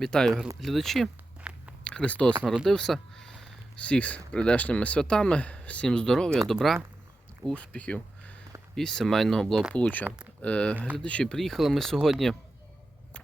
Вітаю глядачі. Христос народився. Всіх з прийдешніми святами, всім здоров'я, добра, успіхів і сімейного благополуччя. Е, глядачі, приїхали ми сьогодні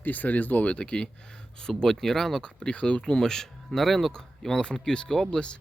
після Різдвовий такий суботній ранок. Приїхали у Тлумач на ринок, Івано-Франківська область,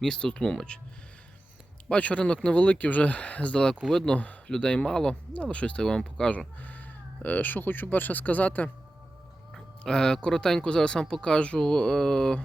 місто Тлумач. Бачу, ринок невеликий, вже здалеку видно, людей мало, але щось так вам покажу. Е, Що хочу перше сказати. Е, Коротенько зараз вам покажу е,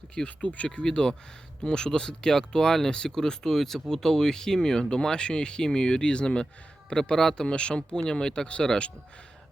такий вступчик відео, тому що досить актуальне. Всі користуються побутовою хімією, домашньою хімією, різними препаратами, шампунями і так все решта.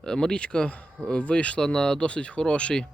Е, Марічка вийшла на досить хороший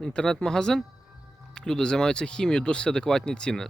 інтернет-магазин. Люди займаються хімією, досить адекватні ціни.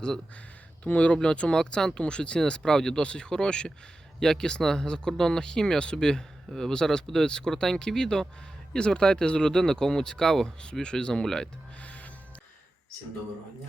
Тому і роблю на цьому акцент, тому що ціни справді досить хороші. Якісна закордонна хімія. Собі ви зараз подивитесь коротеньке відео і звертайтесь до людини, кому цікаво, собі щось замовляйте. Всім доброго дня.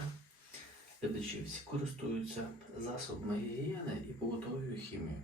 Глядачі всі користуються засобами гігієни і побутовою хімією.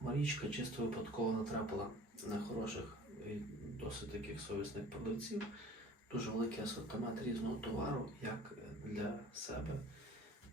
Марічка чисто випадково натрапила на хороших і досить таких совісних продавців. Дуже великий асортимент різного товару, як для себе,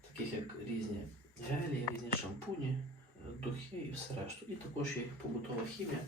таких як різні гелі, різні шампуні, духи і все решту. І також є побутова хімія,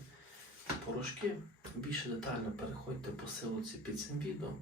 порошки. Більше детально переходьте по силці під цим відео.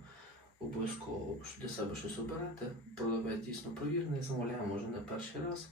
Обов'язково для себе щось оберете. Продавець дійсно провірений, замовляємо може не перший раз.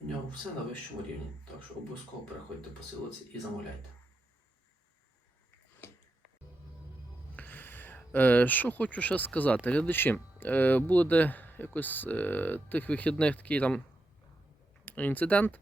У нього все на вищому рівні. Так що обов'язково переходьте по силці і замовляйте. Е, що хочу ще сказати, глядачі, е, буде якось е, тих вихідних такий там інцидент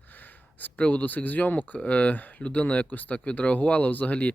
з приводу цих зйомок. Е, людина якось так відреагувала. Взагалі,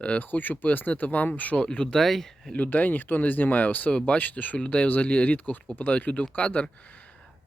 е, хочу пояснити вам, що людей, людей ніхто не знімає. Все ви бачите, що людей взагалі рідко попадають люди в кадр,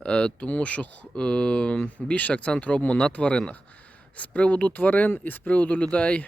е, тому що більше акцент робимо на тваринах. З приводу тварин і з приводу людей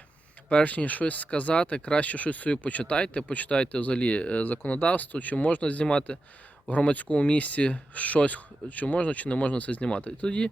перш ніж щось сказати, краще щось собі почитайте. Почитайте взагалі законодавство, чи можна знімати в громадському місці щось, чи можна, чи не можна це знімати. І тоді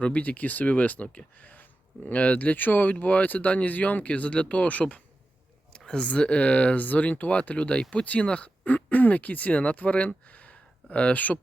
робіть якісь собі висновки. Е, Для чого відбуваються дані зйомки? Для того, щоб е, зорієнтувати людей по цінах, які ціни на тварин, е, щоб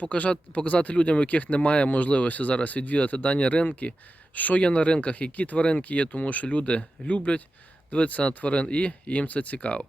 показати, людям, у яких немає можливості зараз відвідати дані ринки, що є на ринках, які тваринки є, тому що люди люблять дивитися на тварин і їм це цікаво.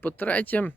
По-третє,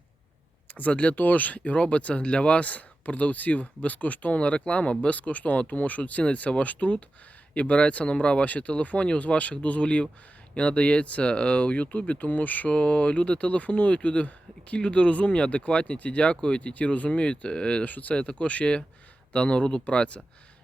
задля того ж і робиться для вас, продавців, безкоштовна реклама, безкоштовна, тому що ціниться ваш труд і береться номера ваших телефонів з ваших дозволів і надається е, у Ютубі, тому що люди телефонують, люди, які люди розумні, адекватні, ті дякують, і ті розуміють, е, що це також є даного роду праця,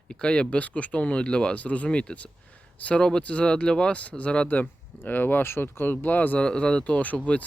яка є безкоштовною для вас. Зрозумійте це. Все робиться для вас, заради е, вашого такого заради того, щоб ви,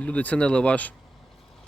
люди цінили ваш,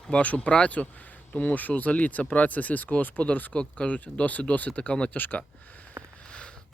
вашу працю, тому що взагалі ця праця сільськогосподарського, кажуть, досить-досить така вона тяжка.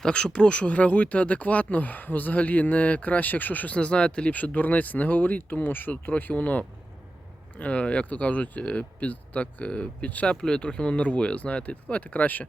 Так що прошу, реагуйте адекватно. Взагалі, не краще, якщо щось не знаєте, ліпше дурниць не говоріть, тому що трохи воно, е, як то кажуть, е, під, так, е, підшеплює, трохи воно нервує. Знаєте, давайте краще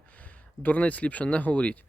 дурниць ліпше не говоріть.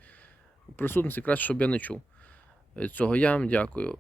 У присутності краще, щоб я не чув. Цього я вам дякую.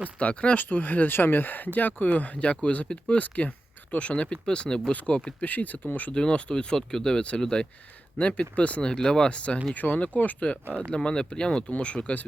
Ось так. Решту глядачам я дякую. Дякую за підписки. Хто ще не підписаний, обов'язково підпишіться, тому що 90% дивиться людей не підписаних. Для вас це нічого не коштує, а для мене приємно, тому що якась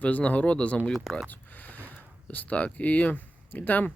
визнагорода за мою працю. Ось так. І йдемо.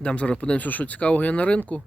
Йдемо зараз подивимося, що цікавого є на ринку.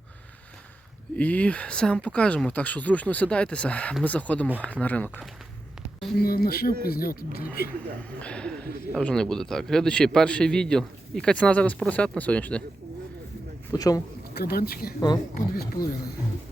І все вам покажемо. Так що зручно сідайтеся, ми заходимо на ринок. На нашивку зняв тут ліпше. Та вже не буде так. Глядачі, перший відділ. Яка ціна зараз поросят на сьогоднішній день? По чому? Кабанчики О, по 2,5.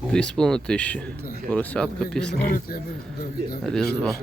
2,5 тисячі. Поросятка Як після вибирали, то я би. Різдва.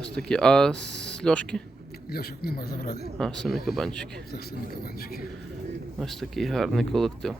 Ось такі. А сльошки? Ляшок нема забрати. А, самі кабанчики. Так самі кабанчики. Ось такий гарний колектив.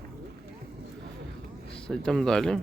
Йдемо далі.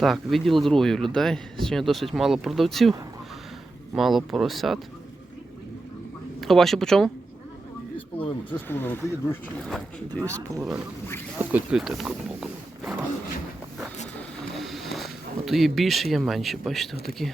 Так, відділ другий людей. Сьогодні досить мало продавців, мало поросят. А ваші по чому? Дві з половиною, три з половиною, ти є дужчі. Дві з половиною. Так відкрити таку боку. Ото є більше, є менше. Бачите, отакі.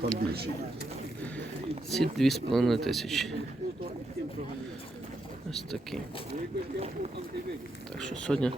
Там більші. Ці дві з половиною тисячі. Ось такий. Так що сьогодні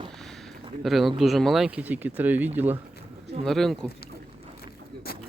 ринок дуже маленький, тільки три відділи на ринку.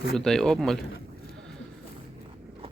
Людей обмаль.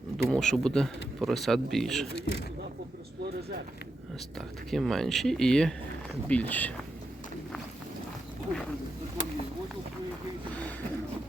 Думав, що буде поросят більше. Ось так, такі менші і є більші.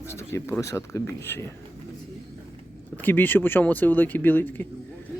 Ось такі поросятка більші. Такі більші, по чому цей великий білий такий?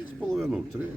З половину, три.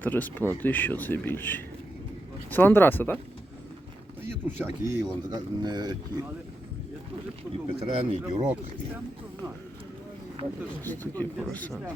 Три з половиною тисячі, це більші. Це ландраса, так? Є тут всякі, не, ті, і Петрен, і Дюрок. І... Ось такі поросятки.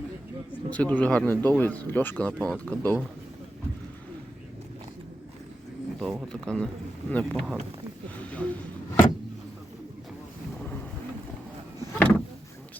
Ну, Це дуже гарний довгий, льошка, напевно, така довга. Довга така не, непогана.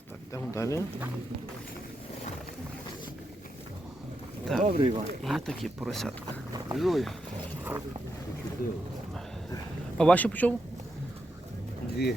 Так, йдемо далі. Так, Добрий Іван. є такі поросятка. А ваші по чому? Дві.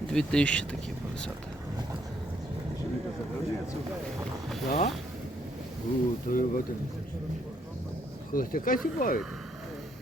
Дві тисячі такі поросята. Да? Ну, то ви бачите. Холостяка сібають.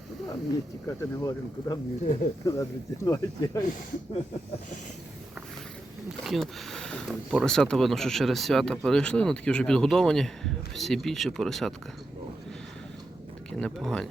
Куди мені тікати не говоримо, куди мені куди? Такі поросята видно, що через свята перейшли, ну такі вже підгодовані, всі більші поросятка. Такі непогані.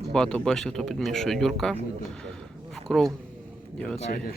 Багато бачите, хто підмішує дюрка в кров. І оцей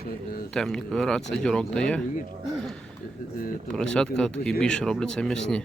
темні кольора, це дюрок дає. І поросятка такі більше робляться м'ясні.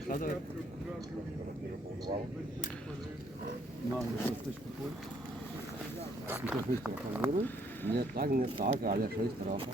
Не так, не так, але щось трохи.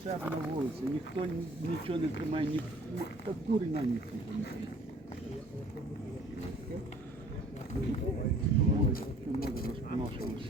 Все на вулиці, ніхто нічого не тримає, ні кури на ніхто не тримає. Чому розпоношилося?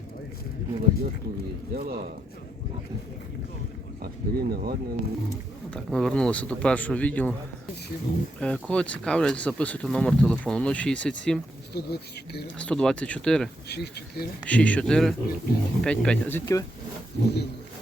Молодежку їздила, аспірин годно. Так, ми вернулися до першого відео. Кого цікавлять, записуйте номер телефону 067 124, 124 64, 64 55. А Звідки ви?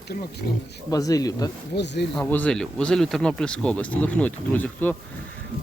Тернопільська область. Базилів, так? Возилів. А, Возилів. Возилів Тернопільська область. Телефонуйте, друзі. Хто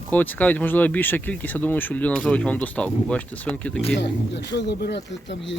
Кого цікавить, можливо, більша кількість, я думаю, що людина зробить вам доставку. Бачите, свинки такі. Якщо забирати, там є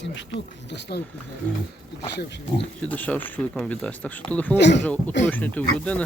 7 штук доставку доставкою і дешевше. Чи дешевше чоловікам віддасть. Так що телефон вже уточнюйте в людини.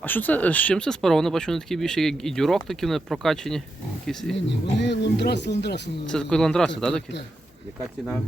А що це, з чим це спаровано? Бачу, вони такі більше, як і дюрок, такі вони прокачені. Якісь. Ні, ні, вони ландраси, ландраси. Це такої ландраси, так, такі? Яка ціна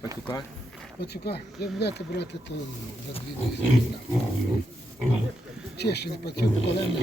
пацюка? Пацюка, як будете брати, то за 2000. Чешин по цьому колено.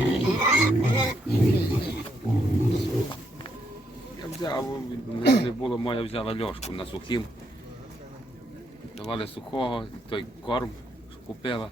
Я взяв, не, було моя взяла льошку на сухим. Давали сухого, той корм купила.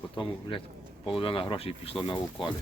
Потім, блядь, половина грошей пішло на уколи.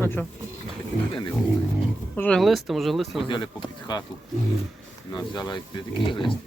А що? Я не. Може глисти, може глисти. Взяли попід хату. Вона взяла такий глист.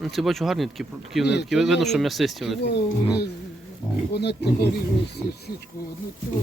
Ну, Це бачу гарні такі, такі, вони, Ні, такі видно, я- що м'ясисті вони такі. Того Вони, вона тако ріжу січку, ну, то,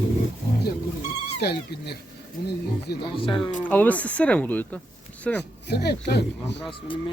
я кажу, стелі під них. Вони Ну, з'їдають. Але ви з сирем годуєте, так? Так. Якраз він ні?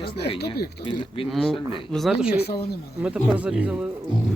Ну, сильний. ви знаєте, Ні, що сала немає. ми тепер зарізали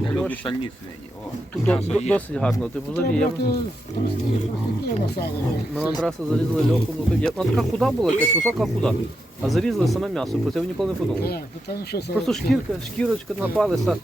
Я люблю льош. сальні свині. О, Тут до- м'ясо до- є. досить гарно. Типу, взагалі, я Треба брати прості, прості на сало. ми на Андраса зарізали льоху. Ну, я, вона така худа була, якась висока худа. А зарізали саме м'ясо, про це ви ніколи не подумали. Так, то там що сало? Просто шкірка, шкірочка напали, са-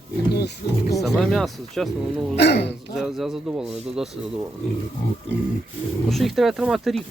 такого саме м'ясо, чесно, ну я, я задоволений, до- досить задоволений. Тому що їх треба тримати рік.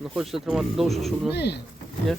Не хочеться тримати довше, щоб ну. Ні, Ні?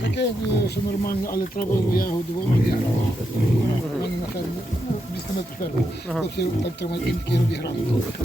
таке, ну, що нормально, але треба я годував. У мене на фермі, ну, 200 метрів ферми. Хлопці там тримають він такий обіграв.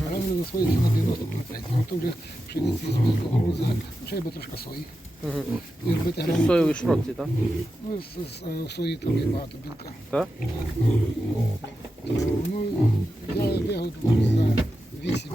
Гранули засвоїться на 90%. А то вже пшениці збігли, грузи, ще би трошки сої. І робити гранули. соєві так? Ну, з, з сої там є багато білка. Так? Ну, я вигодував за 8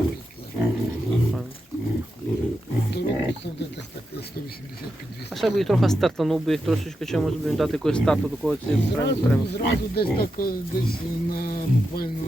місяців 45 кілограмів. До року це буде десь так 180 під 200. А ще б і трохи стартанув би їх трошечки чимось би їм дати якогось старту ці прям, Зразу, зразу десь так, десь на буквально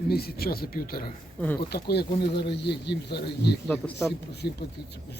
місяць часу півтора. Мгм. От тако, як вони зараз є, їм зараз є Дата старту. 7,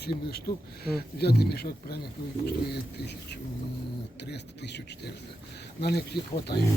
7, штук. Мгм. Взяти мішок прямо коштує 1300 1400 На них всіх вистачає.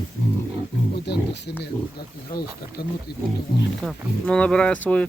Один до семи так зразу стартанути і потім. Так. Ну набирає свою,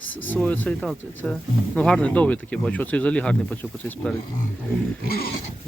с- свою цей там. Це, ну гарний, довгий такий бачу. Оцей взагалі гарний пацюк, оцей спереді.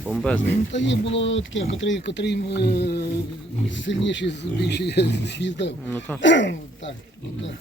Бомбезний. Та є було таке, котрий, котрий е, сильніший, більший з'їздав. Ну так. Так, ну так.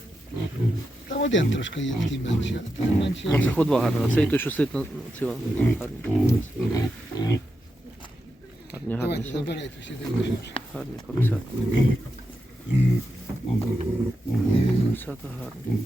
Там один трошки є такий менший, а менший. Ну це ходва гарна. Цей той, що сидить на цього. Гарні. Гарні, гарні. Давайте, забирайте всі дивіться. Гарні поросята. Поросята гарні.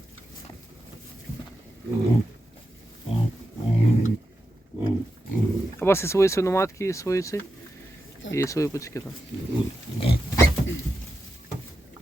А у вас і свої свиноматки, і свої ці? І свої пацюки там?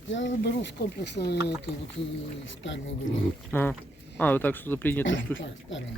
Я беру з комплексу то, от, е, сперму беру. Ага. А, ви так запліднюєте штучку. Так, сперму.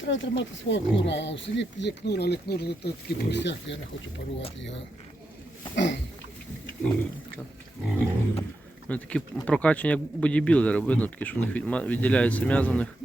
Треба тримати свого кнура, а в селі є кнур, але кнур то такий простяг, я не хочу парувати його. Вони такі прокачані, як бодібілдери, видно такі, що в них відділяється м'язо в них.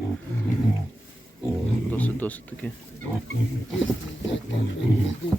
Досить, досить такі.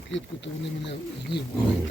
Клітку, то вони мене знімають.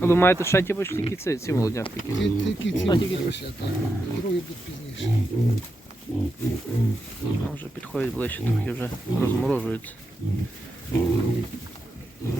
А ви маєте ще ті почти тільки ці, ці молодняк такі. Тільки ці лише так. Другі будуть пізніше. Вже підходять ближче, трохи вже розморожуються.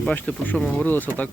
Бачите, про що ми говорилися, так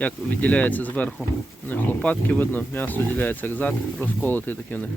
як відділяється зверху. У них лопатки видно, м'ясо відділяється як зад, розколотий такий у них.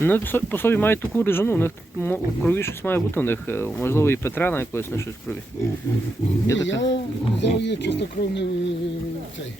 Ну, по собі мають таку режину, у них в крові щось має бути у них, е, можливо, і Петрена якось на щось в крові. Є Ні, таке? я взяв її чистокровний е, цей.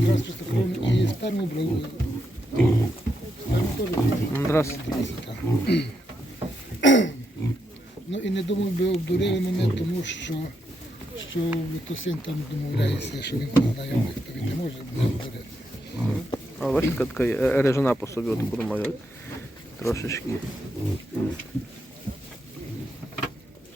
Якраз чистокровний і сперму брав. Сперму теж. Раз. Ну і не думав би обдурили мене, тому що, що то син там домовляється, що він знайомий, то він не може мене обдурити. А бачите, така е, режина по собі отаку має. Трошечки.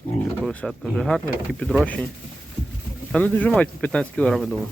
Такі Поросятка вже гарні, такі підрощені. Та не дуже мають по 15 кг, я думаю.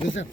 Везе.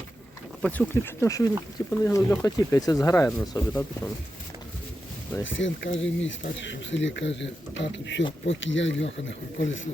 Пацюк ліпше тим, що він типу, не легко тікає, це згорає на собі, так? Типу? Син каже, мій старший, що в селі каже, тату, все, поки я і Льоха не колесо,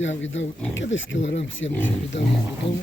я віддав десь кілограм 70 віддав їм додому.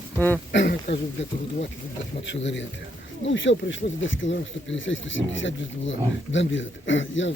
Кажу, де то годувати, де мати що заряти. Ну все, прийшло десь кілограм 150-170 вже було будемо різати. Я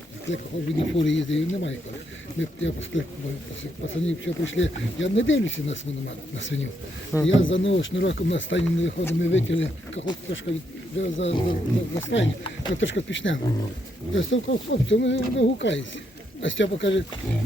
ходжу на фурі їздив, немає коли. Ми, я пацанів, все прийшли. Я не дивлюся на свиню, на свиню. Я за новим шнуроком на стані не виходив, ми витягли, кахот трошки за, за, за, за стайню, трошки пішнемо. Я став хлопці, вони гукаються. А Степа каже,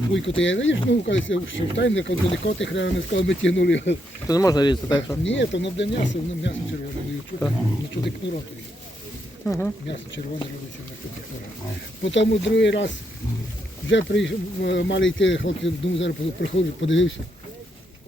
вуйку, ти я видиш, не гукаюся, що штайн, як далеко ти хрена не сказав, ми тягнули його. То не можна різати, так що? Ні, то воно буде м'ясо, воно м'ясо червоне. Нічого так не робить. Ага. М'ясо червоне робиться на культура. Потім другий раз вже прийшов, е, мали йти хлопці, думаю, зараз приходжу, подивився,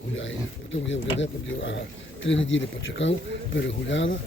гуляє. Потім я вже де подивив, ага, три неділі почекав, перегуляла,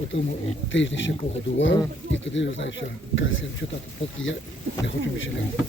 потім тиждень ще погодував, і тоді вже знаєш, що каже, що тато, поки я не хочу більше лягати.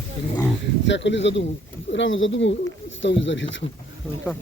Це коли задумав, рано задумав, став і зарізав. Ну, так.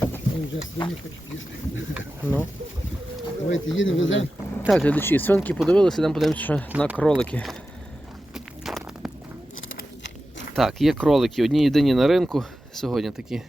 Ну, вже свині хочу їсти. Ну. Давайте їдемо, веземо. Так, глядачі, свинки подивилися, йдемо подивимося на кролики. Так, є кролики, одні єдині на ринку. Сьогодні такі.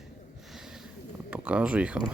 Покажу їх вам.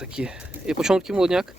Такі. І по чому такий молодняк?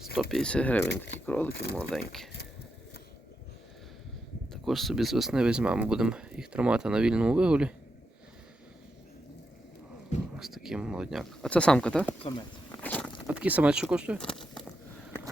150 гривень такі кролики молоденькі. Також собі з весни візьмемо, будемо їх тримати на вільному вигулі. Ось такий молодняк. А це самка, так? Самець. А такий самець що коштує?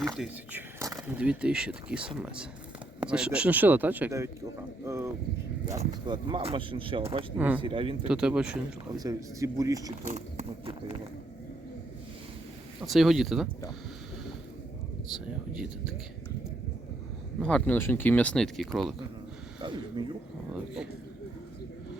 Дві тисячі. 2000 такий самець. Це Має ш- де- шиншила, так? Чи? 9 кілограм. Е, як би сказати, мама шиншила, бачите, не а він Тут такий. я бачу. Оце ці буріщі, то ну, типу його. А це його діти, так? Так. Це його діти такі. Ну гарний лишенький м'ясний такий кролик. Великий,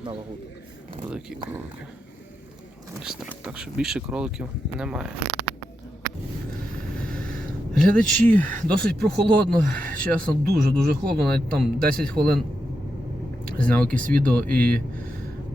на вагу так. що більше кроликів немає. Глядачі досить прохолодно, чесно, дуже-дуже холодно, навіть там 10 хвилин зняв якесь відео і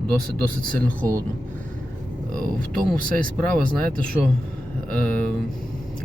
досить досить сильно холодно. Е, В тому вся і справа, знаєте, що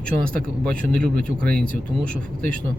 чого нас так бачу не люблять українців, тому що фактично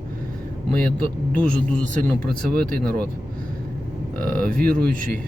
ми є дуже-дуже сильно працьовитий народ, е, віруючий,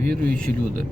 віруючі люди, е,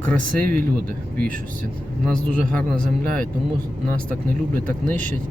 красиві люди в більшості. У нас дуже гарна земля, і тому нас так не люблять, так нищать.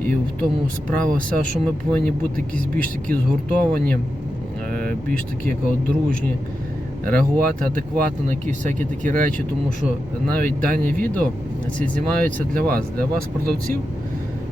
І в тому справа вся, що ми повинні бути якісь більш такі згуртовані, е, більш такі як дружні, реагувати адекватно на якісь всякі такі речі, тому що навіть дані відео ці знімаються для вас, для вас, продавців,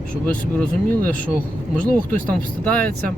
щоб ви собі розуміли, що можливо хтось там встидається,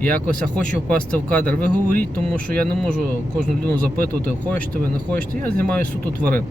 якось а хоче впасти в кадр. Ви говоріть, тому що я не можу кожну людину запитувати, хочете ви, не хочете. Я знімаю суто тварин.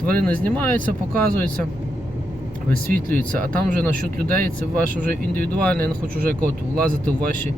Тварини знімаються, показуються висвітлюється, а там вже насчет людей це ваше вже індивідуальне, я не хочу вже влазити в ваші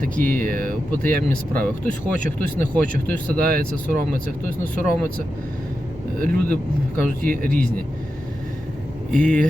такі е, потаємні справи. Хтось хоче, хтось не хоче, хтось садається, соромиться, хтось не соромиться. Е, Люди кажуть, є різні. І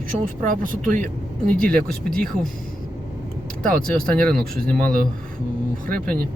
в чому справа просто тої неділі якось під'їхав. Та, оцей останній ринок, що знімали в- Хриплені.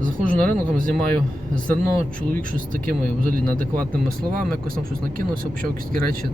Заходжу на ринок, там знімаю зерно, чоловік щось з такими взагалі неадекватними словами, якось там щось накинувся, почав якісь речі е,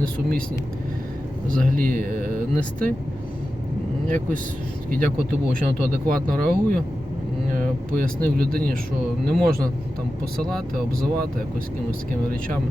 несумісні взагалі е, нести. Якось дякувати Богу, що на то адекватно реагую. Е, Пояснив людині, що не можна там посилати, обзивати якось якимось такими речами,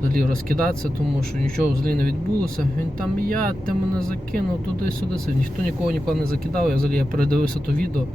взагалі розкидатися, тому що нічого взагалі не відбулося. Він там я, ти мене закинув туди-сюди. сюди». Ніхто нікого ніколи не закидав. Я взагалі я передивився то відео.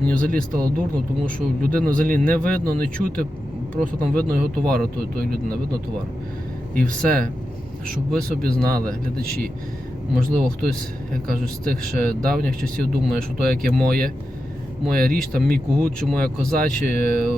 Мені взагалі стало дурно, тому що людину взагалі не видно, не чути, просто там видно його товару, той людина, видно товар. І все, щоб ви собі знали, глядачі. Можливо, хтось, як кажуть, з тих ще давніх часів думає, що то яке моє, моя річ, там мій кугут чи моя коза, чи е,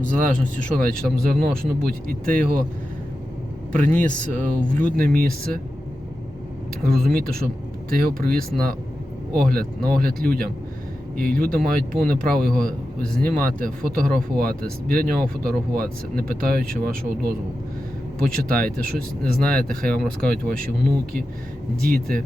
в залежності, що навіть чи там зерно, що небудь, і ти його приніс е, в людне місце. Розумієте, що ти його привіз на огляд, на огляд людям. І люди мають повне право його знімати, фотографувати, біля нього фотографуватися, не питаючи вашого дозволу. Почитайте, щось не знаєте, хай вам розкажуть ваші внуки, діти.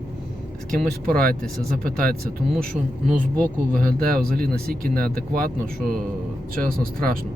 З кимось порадьтеся, запитайтеся, тому що ну, збоку виглядає взагалі настільки неадекватно, що чесно страшно.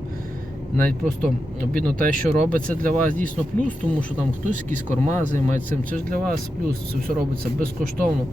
Навіть просто обідно те, що робиться для вас дійсно плюс, тому що там хтось якісь корма займається цим. Це ж для вас плюс, це все робиться безкоштовно.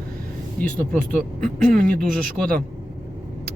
Дійсно, просто мені дуже шкода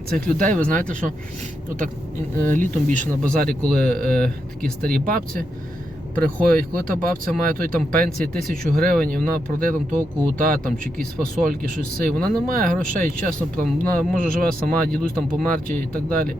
цих людей. Ви знаєте, що отак е, літом більше на базарі, коли е, такі старі бабці приходять, коли та бабця має той там пенсії тисячу гривень, і вона продає там того кута, там чи якісь фасольки, щось це. Вона не має грошей, чесно, там вона може живе сама, дідусь там помер чи і так далі.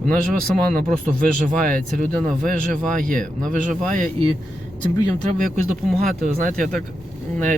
Вона живе сама, вона просто виживає. Ця людина виживає. Вона виживає і цим людям треба якось допомагати. Ви знаєте, я так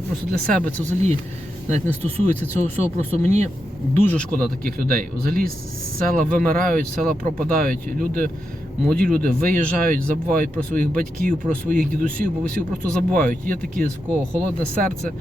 просто для себе це взагалі навіть не стосується цього всього. Просто мені дуже шкода таких людей. Взагалі села вимирають, села пропадають. Люди, молоді люди виїжджають, забувають про своїх батьків, про своїх дідусів, бо всі просто забувають. Є такі, в кого холодне серце.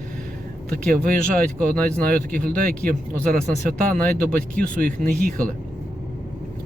Таке виїжджають, коли навіть знаю таких людей, які зараз на свята навіть до батьків своїх не їхали.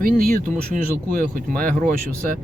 Він не їде, тому що він жалкує, хоч має гроші, все.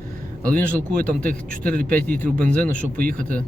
Але він жалкує там тих 4-5 літрів бензину, щоб поїхати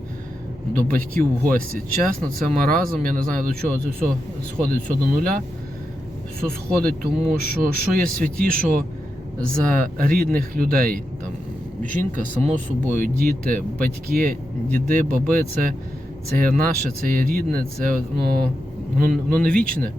до батьків в гості. Чесно, це маразм, я не знаю до чого це все сходить все до нуля. Все сходить, тому що що є святішого за рідних людей. Там, жінка, само собою, діти, батьки, діди, баби, це, це є наше, це є рідне, це ну, воно, воно не вічне.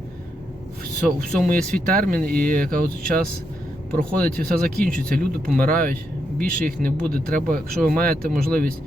У всьому є свій термін, і от час проходить і все закінчується. Люди помирають, більше їх не буде. Треба, якщо ви маєте можливість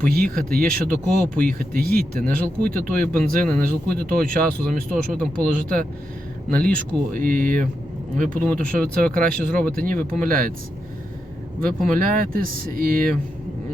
поїхати, є ще до кого поїхати, їдьте, не жалкуйте тої бензини, не жалкуйте того часу, замість того, що ви там полежите на ліжку і ви подумаєте, що це ви краще зробите. Ні, ви помиляєтесь. Ви помиляєтесь і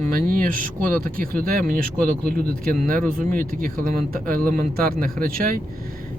мені шкода таких людей, мені шкода, коли люди таке не розуміють таких елементарних речей.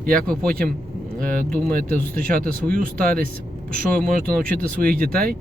Як ви потім е, думаєте зустрічати свою старість, що ви можете навчити своїх дітей,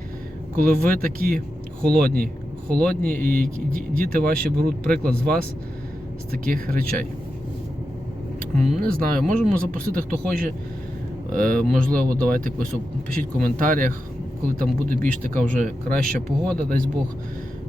коли ви такі холодні, холодні, і діти ваші беруть приклад з вас з таких речей. Не знаю, можемо запустити, хто хоче. Е, Можливо, давайте якось пишіть в коментарях, коли там буде більш така вже краща погода, дасть Бог,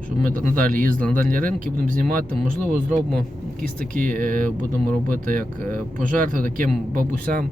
щоб ми надалі їздили на дальні ринки, будемо знімати. Можливо, зробимо якісь такі е, будемо робити як е, пожертви таким бабусям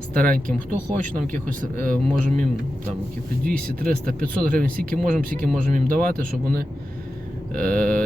стареньким. Хто хоче, нам якихось можемо їм там якихось 200, 300, 500 гривень, скільки можемо, скільки можемо їм давати, щоб вони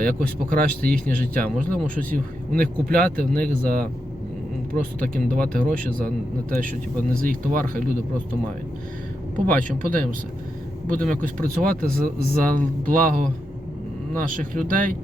якось покращити їхнє життя. Можливо, щось у них купляти, в них за просто так їм давати гроші за не те, що типу, не за їх товар, хай люди просто мають. Побачимо, подивимося. Будемо якось працювати за, за благо наших людей.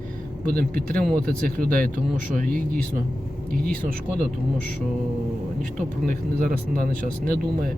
Будемо підтримувати цих людей, тому що їх дійсно, їх дійсно шкода, тому що ніхто про них зараз на даний час не думає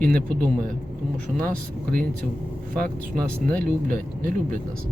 і не подумає. Тому що нас, українців, факт, що нас не люблять, не люблять нас.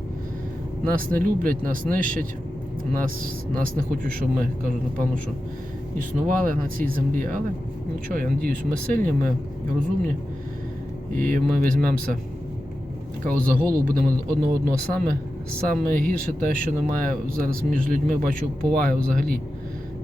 Нас не люблять, нас нищать, нас, нас не хочуть, щоб ми кажуть, напевно, що існували на цій землі, але нічого, я надіюсь, ми сильні, ми розумні. І ми візьмемося за голову, будемо одне одного саме. Саме гірше те, що немає зараз між людьми, бачу поваги взагалі.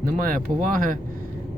Немає поваги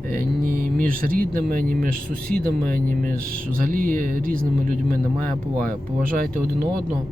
е, ні між рідними, ні між сусідами, ні між взагалі різними людьми. Немає поваги. Поважайте один одного,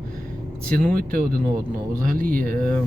цінуйте один одного. Взагалі е,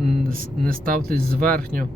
е, не ставтесь зверхньо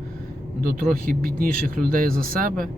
до трохи бідніших людей за себе.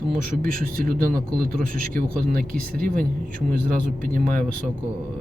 Тому що в більшості людина, коли трошечки виходить на якийсь рівень, чомусь зразу піднімає високо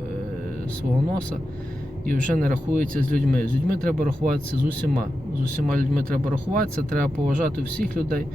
е, свого носа і вже не рахується з людьми. З людьми треба рахуватися з усіма. З усіма людьми треба рахуватися, треба поважати всіх людей.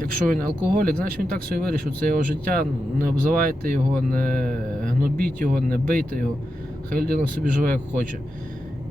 Якщо він алкоголік, значить він так собі вирішив. Це його життя. Не обзивайте його, не гнобіть його, не бийте його. Хай людина собі живе як хоче.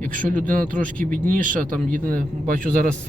Якщо людина трошки бідніша, там єдине, бачу зараз,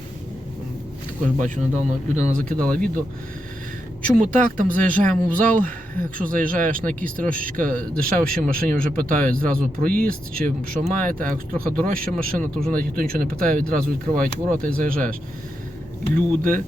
також бачу недавно людина закидала відео. Чому так? Там заїжджаємо в зал. Якщо заїжджаєш на якісь трошечки дешевші машині, вже питають зразу проїзд, чи що маєте, а якщо трохи дорожча машина, то вже навіть ніхто нічого не питає, відразу відкривають ворота і заїжджаєш. Люди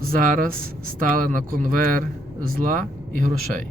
зараз стали на конвейер зла і грошей.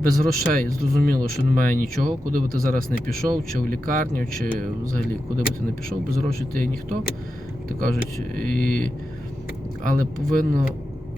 Без грошей зрозуміло, що немає нічого, куди би ти зараз не пішов, чи в лікарню, чи взагалі куди би ти не пішов, без грошей ти ніхто, то кажуть. І... Але повинно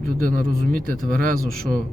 людина розуміти тверезо, що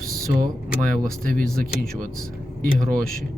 все має властивість закінчуватися. І гроші,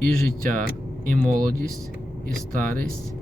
і життя, і молодість, і старість,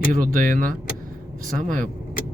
і родина. Все має,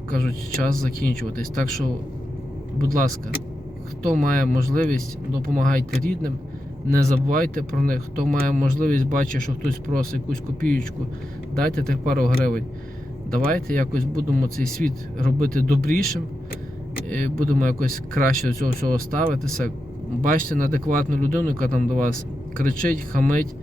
кажуть, час закінчуватись. Так що, будь ласка, хто має можливість, допомагайте рідним, не забувайте про них. Хто має можливість, бачить, що хтось просить якусь копієчку, дайте тих пару гривень. Давайте якось будемо цей світ робити добрішим. І будемо якось краще до цього всього ставитися. Бачите неадекватну людину, яка там до вас кричить, хамить.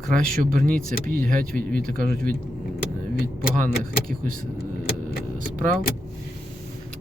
Краще оберніться, підіть геть від, від, кажуть, від, від поганих якихось е, справ.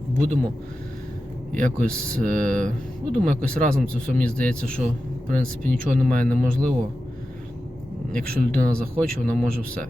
Будемо якось, е, будемо якось разом це все. Мені здається, що в принципі нічого немає неможливого. Якщо людина захоче, вона може все.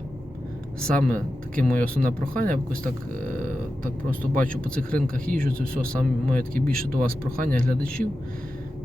Саме таке моє основне прохання, якось так, е, так просто бачу по цих ринках їжджу, це все саме моє таке більше до вас прохання глядачів,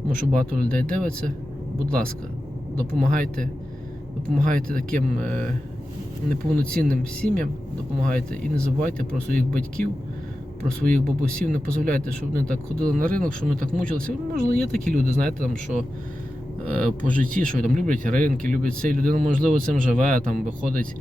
тому що багато людей дивиться. Будь ласка, допомагайте, допомагайте таким е, неповноцінним сім'ям, допомагайте і не забувайте про своїх батьків, про своїх бабусів. Не дозволяйте, щоб вони так ходили на ринок, щоб вони так мучилися. Можливо, є такі люди, знаєте, там, що е, по житті, що там люблять ринки, люблять це, людина, можливо, цим живе, там виходить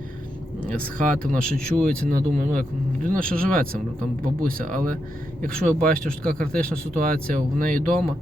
з хати, вона ще чується, вона думає, ну як людина ще живе цим, там бабуся. Але якщо ви бачите, що така критична ситуація в неї вдома,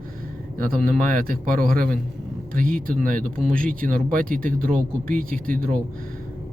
і вона там немає тих пару гривень, приїдьте до неї, допоможіть їй, нарубайте їй тих дров, купіть їх тих дров.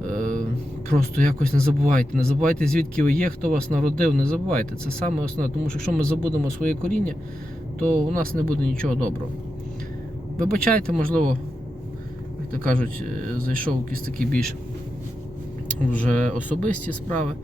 Е, Просто якось не забувайте. Не забувайте, звідки ви є, хто вас народив, не забувайте. Це саме основне, тому що якщо ми забудемо своє коріння, то у нас не буде нічого доброго. Вибачайте, можливо, як то кажуть, е, зайшов якийсь такий більш вже особисті справи.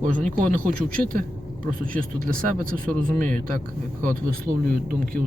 Кожен нікого не хочу вчити, просто чисто для себе це все розумію. Так, як от висловлюю думки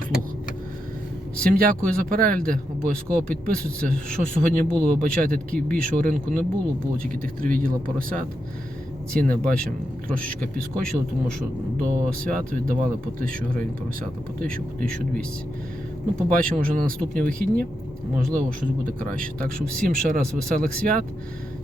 вслух. Всім дякую за перегляди. Обов'язково підписуйтесь. Що сьогодні було, вибачайте, такі більшого ринку не було, було тільки тих три відділа поросят. Ціни бачимо трошечки підскочили, тому що до свят віддавали по 1000 гривень поросята, по 1000, по 1200. Ну, побачимо вже на наступні вихідні. Можливо, щось буде краще. Так що всім ще раз веселих свят.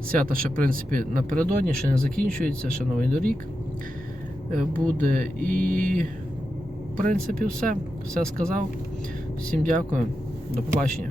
Свята ще, в принципі, напередодні, ще не закінчується, ще новий дорік е, буде. І, в принципі, все. Все сказав. Всім дякую. До побачення.